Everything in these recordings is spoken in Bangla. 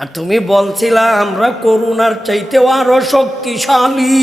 আর তুমি বলছিলা, আমরা করুণার চাইতেও আরও শক্তিশালী।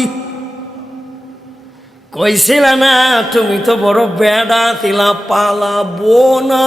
কইছিল না, তুমি তো বড় বেড়া ছিলা পালাবো না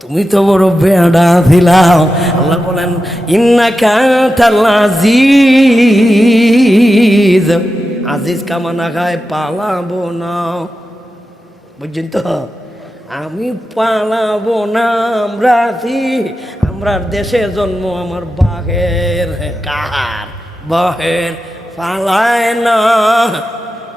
তুমি তো বড় বেড়া ছিলাম আল্লাহ বলেন ইন্না আজিজ আজিজ কামানা খায় পালাবো না বুঝছেন তো? আমি পালাবো না, আমরা আছি। আমরা দেশে জন্ম আমার বাহের কার? বাহের পালায় না।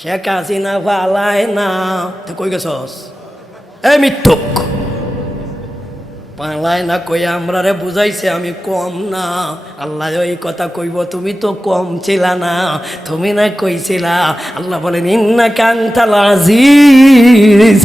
শেখ হাসিনা পালায় না। তো কই গেছস? এ মিথ্যুক। পালায় না কই আমরা রে বুঝাইছে আমি কম না। আল্লাহ এই কথা কইব, তুমি তো কম ছিলা না। তুমি না কইছিলা। আল্লাহ বলেন ইন্না কান্তাল আজিজ।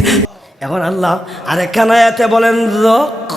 এখন আল্লাহ আরেকখানা এতে বলেন জক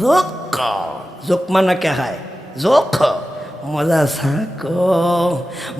জক জোক মানা কে হায় জোক মজা থাকো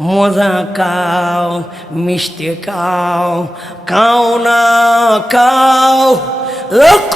মজা কাও মিষ্টি কাও কাও না কাও জোক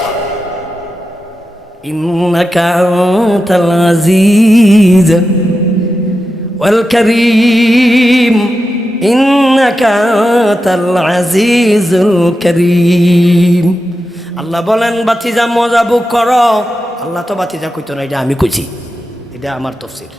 إنك أنت العزيز والكريم আল্লাহ বলেন, বাতিজা মজা বুক কর। আল্লাহ তো বাতিজা কইতো না, এটা আমি কইছি। এটা আমার তফসির।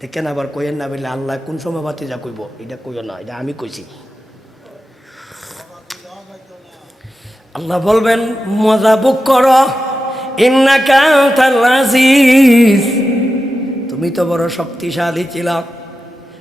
দেখেন আবার কইয়েন না বললে আল্লাহ কোন সময় বাতিজা কইব? এটা কইও না, এটা আমি কইছি। আল্লাহ বলবেন, মজা বুক কর। ইন্না তুমি তো বড় শক্তিশালী ছিলাম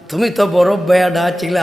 তুমি তো বড় বেয়াডা ছিল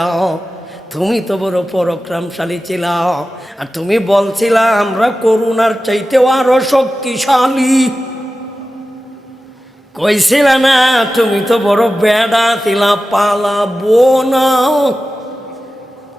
তুমি তো বড় পরাক্রমশালী ছিল আর তুমি বলছিলা আমরা করুণার চাইতেও আরও শক্তিশালী। কইছিল না, তুমি তো বড় বেড়া ছিল পালাবো না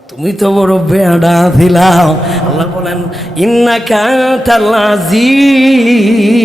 তুমি তো বড় বেড়া ছিলাম আল্লাহ বলেন ইন্না কাঁতাল আজিজ।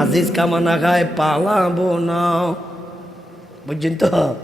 আজিজ কামানা খায় পালাবো না বুঝছেন তো?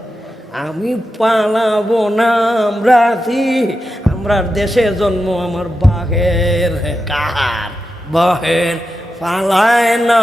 আমি পালাবো না, আমরা আছি। আমরা দেশে জন্ম আমার বাহের। কার বাহের? পালায় না।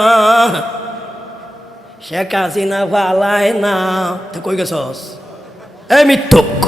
শেখ হাসিনা পালায় না। তো কই গেছস? এই মিথ্যুক।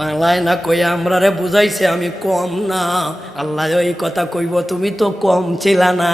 পালায় না কই আমরা রে বুঝাইছে, আমি কম না। আল্লাহ এই কথা কইব, তুমি তো কম ছিলা না,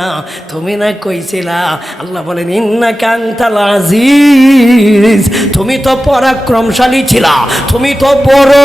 তুমি না কইছিলা। আল্লাহ বলেন ইন্না কান্তাল আজিজ, তুমি তো পরাক্রমশালী ছিলা, তুমি তো বড়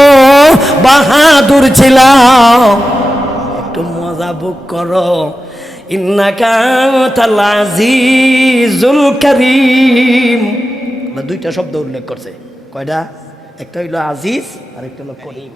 বাহাদুর ছিলা। একটু মজা বুক করো। ইন্না কান্তাল আজিজুল করিম। দুইটা শব্দ উল্লেখ করছে। কয়টা? একটা হইল আজিজ আর একটা হলো করিম।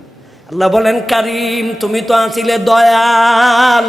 আল্লাহ বলেন, কারিম, তুমি তো আছিলে দয়াল।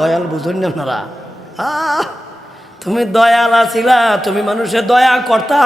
দয়াল বুঝুন না আপনারা। তুমি দয়াল আছিলা, তুমি মানুষের দয়া করতা।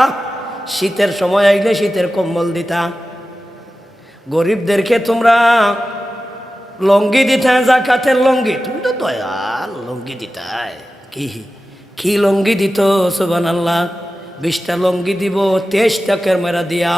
শীতের সময় আইলে শীতের কম্বল দিতা। গরিবদেরকে তোমরা লঙ্গি দিতা, জাকাতের লঙ্গি। তুমি তো দয়াল, লঙ্গি দিতাই। কি কি লঙ্গি দিত সুবান আল্লাহ বিশটা লঙ্গি দিব, তেইশটা ক্যামেরা দিয়া।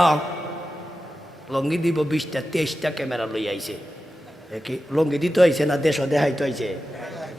লঙ্গি দিব বিশটা তেইশটা ক্যামেরা লই আইছে। কি লঙ্গি দিতে হয়েছে না দেশ দেখাইতে হয়েছে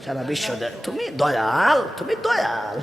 সারা বিশ্ব তুমি দয়াল তুমি দয়াল।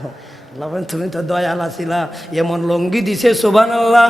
বলেন, তুমি তো দয়াল আছিলা এমন লঙ্গি দিছে সুবান আল্লাহ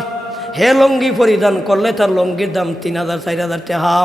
হে লঙ্গি পরিধান করলে তার লঙ্গির দাম তিন হাজার চার হাজার টাকা।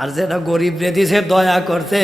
আর যেটা গরিব রে দিছে দয়া করছে।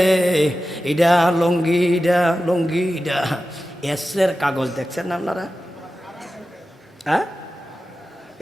এটা লঙ্গি এটা লঙ্গি এটা এসের কাগজ দেখছেন আপনারা? হ্যাঁ?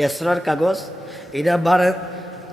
এসরার কাগজ? এটা বারে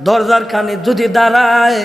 দরজার কানে যদি দাঁড়ায়,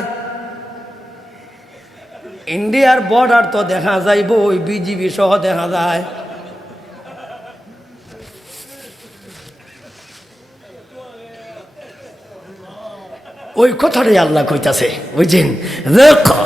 ইন্ডিয়ার বর্ডার তো দেখা যাইব, ওই বিজিবি সহ দেখা যায়। ওই কথাটাই আল্লাহ কইতাছে, বুঝছেন? দেখো,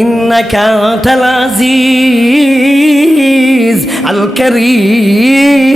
ইন্নাকা আনতাল আজিজ আল করিম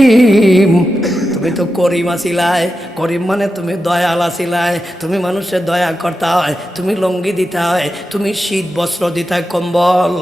তুমি তো করিম আসিলাই করিম মানে তুমি দয়াল আসিলাই তুমি মানুষের দয়া করতে হয়, তুমি লঙ্গি দিতে হয়, তুমি শীত বস্ত্র দিতে কম্বল।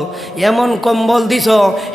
এমন কম্বল দিছ,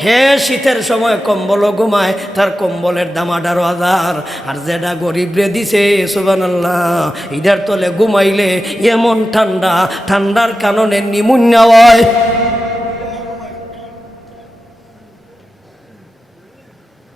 হে শীতের সময় কম্বলও ঘুমায়, তার কম্বলের দাম আঠারো হাজার। আর যেটা গরিব রে দিছে সুবান আল্লাহ ইদার তলে ঘুমাইলে এমন ঠান্ডা, ঠান্ডার কারণে নিমুন্যা হয়।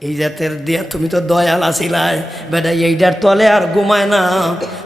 এই জাতের দিয়া তুমি তো দয়াল আসিলাই বেটা এইটার তলে আর ঘুমায় না।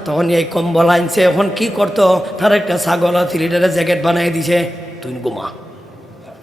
তখন এই কম্বল আনছে, এখন কি করতো? তার একটা ছাগল থ্রিডারে জ্যাকেট বানাই দিছে। তুই ঘুমা।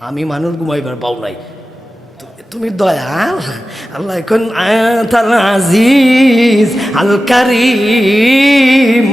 আমি মানুষ ঘুমাইবার পাও নাই। তুমি দয়াল? আল্লাহ এখন তার আজিজ, আল কারিম।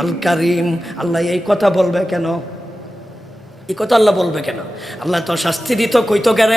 আল কারিম। আল্লাহ এই কথা বলবে কেন? এই কথা আল্লাহ বলবে কেন? আল্লাহ তো শাস্তি দিত, কইতো কেন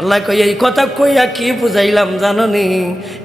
আল্লাহ কই এই কথা কইয়া কি বুঝাইলাম জানো নি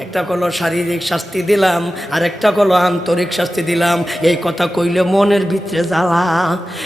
একটা কলো শারীরিক শাস্তি দিলাম আর একটা কলো আন্তরিক শাস্তি দিলাম। এই কথা কইলে মনের ভিতরে জ্বালা,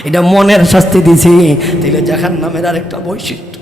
এটা মনের শাস্তি দিছি। তাইলে জাহান নামের আরেকটা বৈশিষ্ট্য।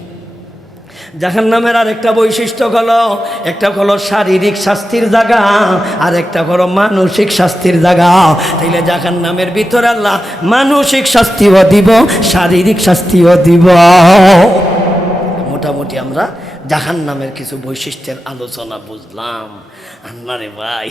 জাহান নামের আর একটা বৈশিষ্ট্য হল, একটা হলো শারীরিক শাস্তির জায়গা, আর একটা হলো মানসিক শাস্তির জায়গা। তাইলে জাহান নামের ভিতরে আল্লাহ মানসিক শাস্তিও দিব, শারীরিক শাস্তিও দিব। মোটামুটি আমরা জাহান নামের কিছু বৈশিষ্ট্যের আলোচনা বুঝলাম। আন্নারে ভাই,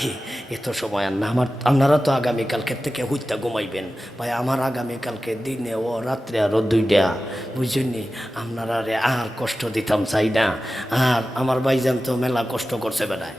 এত সময় আন্না, আমার আপনারা তো আগামীকালকে থেকে হুইতা ঘুমাইবেন। ভাই, আমার আগামীকালকে দিনে ও রাত্রে আরও দুইটা। বুঝছেননি আপনারা রে আর কষ্ট দিতাম চাই না। আর আমার ভাইজান তো মেলা কষ্ট করছে বেড়ায়।